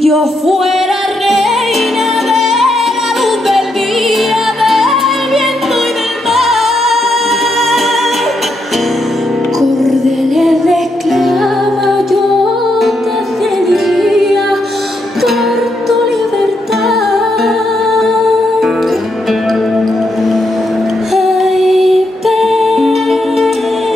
Yo fuera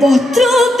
busco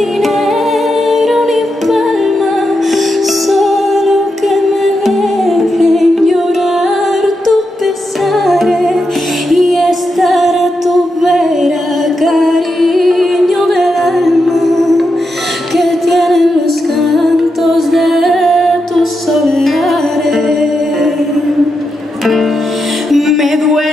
dinero.